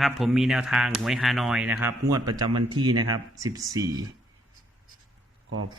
นะครับ ผมมีแนวทางหวยฮานอยนะครับ งวดประจำวันที่นะครับ14กพ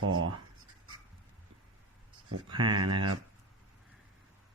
65นะครับ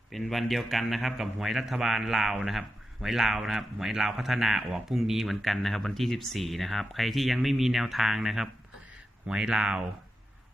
เป็นวันเดียวกันนะครับ กับหวยรัฐบาลลาวนะครับหวยลาวนะครับหวยลาวพัฒนาออกพรุ่งนี้เหมือนกันนะครับ วันที่ 14 นะครับ ใครที่ยังไม่มีแนวทางนะครับหวยลาว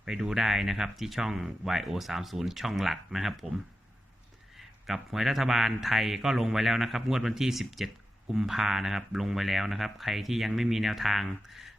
ไปดูได้นะครับ ที่ช่อง YO30 ช่องหลักนะครับผม กับหวยรัฐบาลไทยก็ลงไว้แล้วนะครับ งวดวันที่ 17 กุมภานะครับ ลงไว้แล้วนะครับ ใครที่ยังไม่มีแนวทาง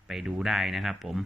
ไปดูได้นะครับ ผม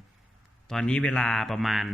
ตอนนี้เวลาประมาณ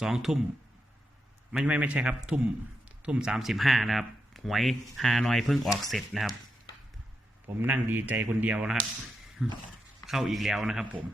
สองทุ่มไม่ไม่ไม่ใช่ครับ ทุ่มทุ่มสามสิบห้านะครับ หวยฮานอยเพิ่งออกเสร็จนะครับ ผมนั่งดีใจคนเดียวนะครับ เข้าอีกแล้วนะครับ ผม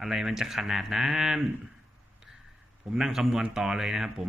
อะไรมันจะขนาดนั้นผมนั่งคำนวณต่อเลยนะครับผม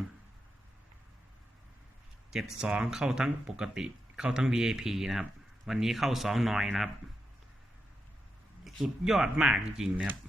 เจ็ดสองเข้าทั้งปกติเข้าทั้ง VIP นะครับ วันนี้เข้าสองหน่อยนะครับ สุดยอดมากจริงๆนะครับ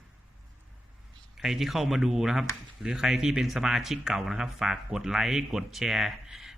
ใครที่เข้ามาดูนะครับ หรือใครที่เป็นสมาชิกเก่านะครับ ฝากกดไลค์กดแชร์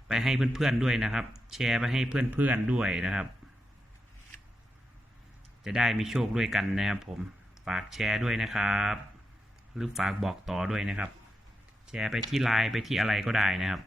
ไปให้เพื่อนๆด้วยนะครับ แชร์ไปให้เพื่อนๆด้วยนะครับ จะได้มีโชคด้วยกันนะครับ ผมฝากแชร์ด้วยนะครับ หรือฝากบอกต่อด้วยนะครับ แชร์ไปที่ไลน์ไปที่อะไรก็ได้นะครับ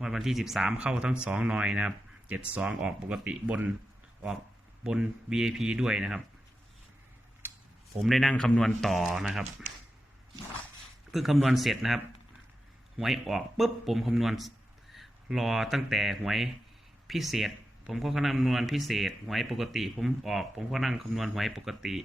วันวันที่ 13 เข้าทั้งสองหน่อยนะครับ 72 ออกปกติบนออกบน VIP ด้วยนะครับ ผมได้นั่งคำนวณต่อนะครับ เพิ่งคำนวณเสร็จนะครับ หวยออกปุ๊บผมคำนวณรอตั้งแต่หวยพิเศษ ผมก็คำนวณพิเศษ หวยปกติ ผมออก ผมก็นั่งคำนวณหวยปกติ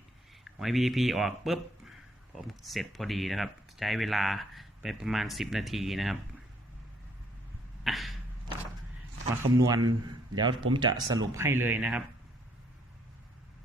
หวย VIP ออกปุ๊บผมเสร็จพอดีนะครับ ใช้เวลาไปประมาณ 10 นาทีนะครับ มาคำนวณ เดี๋ยวผมจะสรุปให้เลยนะครับ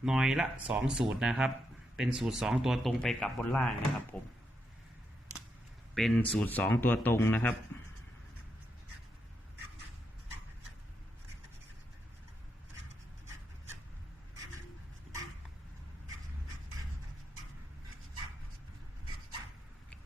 หน้อยละสองสูตรนะครับ เป็นสูตรสองตัวตรงไปกับบนล่างนะครับผม เป็นสูตรสองตัวตรงนะครับ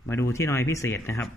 มาดูที่นอยพิเศษนะครับ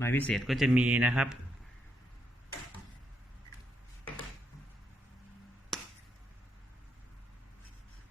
หมายพิเศษก็จะมีนะครับ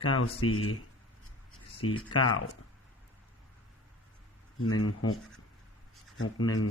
เก้าสี่สี่เก้าหนึ่งหกหกหนึ่ง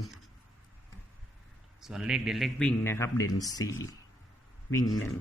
ส่วนเลขเด่นเลขวิ่งนะครับ เด่นสี่วิ่งหนึ่ง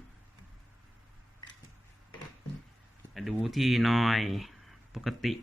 มาดูที่น้อยปกติ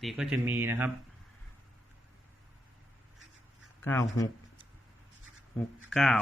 ติก็จะมีนะครับเก้าหกหกเก้า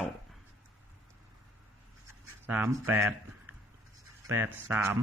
สามแปดแปดสาม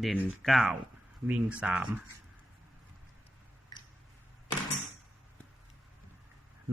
เด่นเก้าวิ่งสาม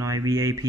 นอย VIP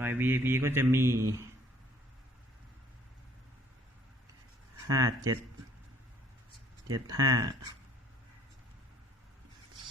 หน่วย VIP ก็จะมีห้าเจ็ดเจ็ดห้า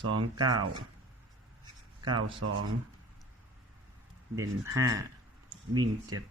สองเก้าเก้าสองเด่นห้าวิ่งเจ็ด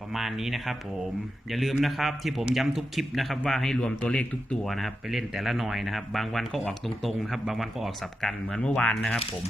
ประมาณนี้นะครับผมอย่าลืมนะครับที่ผมย้ำทุกคลิปนะครับว่าให้รวมตัวเลขทุกตัวนะครับ ไปเล่นแต่ละหน่อยนะครับ บางวันก็ออกตรงๆนะครับ บางวันก็ออกสับกันเหมือนเมื่อวานนะครับผม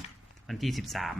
วันที่สิบสาม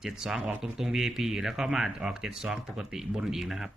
เจ็ดสองออกตรงตรง VIP แล้วก็มาออกเจ็ดสองปกติบนอีกนะครับ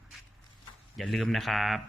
อย่าลืมนะครับ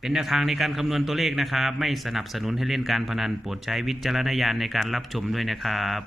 เป็นแนวทางในการคำนวณตัวเลขนะครับ ไม่สนับสนุนให้เล่นการพนันโปรดใช้วิจารณญาณในการรับชมด้วยนะครับ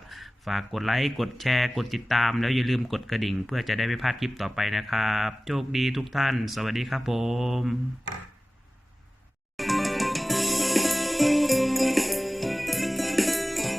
ฝากกดไลค์กดแชร์ กดติดตาม แล้วอย่าลืมกดกระดิ่ง เพื่อจะได้ไม่พลาดคลิปต่อไปนะครับ โชคดีทุกท่าน สวัสดีครับผม